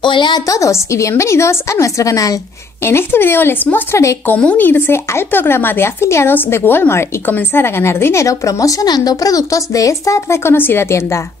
Hola a todos y bienvenidos a nuestro canal. En este video les mostraré cómo unirse al programa de afiliados de Walmart y comenzar a ganar dinero promocionando productos de esta reconocida tienda.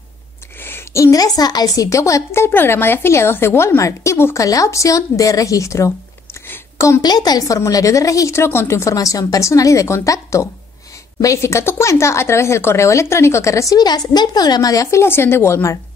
Ingresa al sitio web del programa de afiliados de Walmart y busca la opción de registro. Completa el formulario de registro con tu información personal y de contacto. Verifica tu cuenta a través del correo electrónico que recibirás del programa de afiliación de Walmart.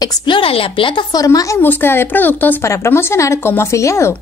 Explora la plataforma en búsqueda de productos para promocionar como afiliado.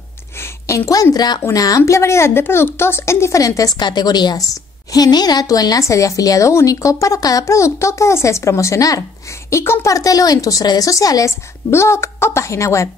Encuentra una amplia variedad de productos en diferentes categorías. Genera tu enlace de afiliado único para cada producto que desees promocionar y compártelo en tus redes sociales, blog o página web.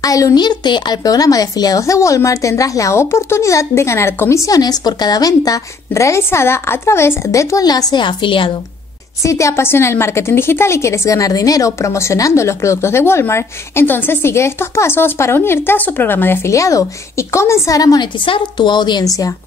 Al unirte al programa de afiliados de Walmart tendrás la oportunidad de ganar comisiones por cada venta realizada a través de tu enlace afiliado. Si te apasiona el marketing digital y quieres ganar dinero promocionando los productos de Walmart, entonces sigue estos pasos para unirte a su programa de afiliado y comenzar a monetizar tu audiencia.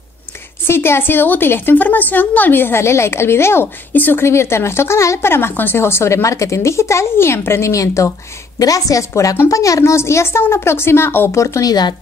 Si te ha sido útil esta información, no olvides darle like al video y suscribirte a nuestro canal para más consejos sobre marketing digital y emprendimiento. Gracias por acompañarnos y hasta una próxima oportunidad.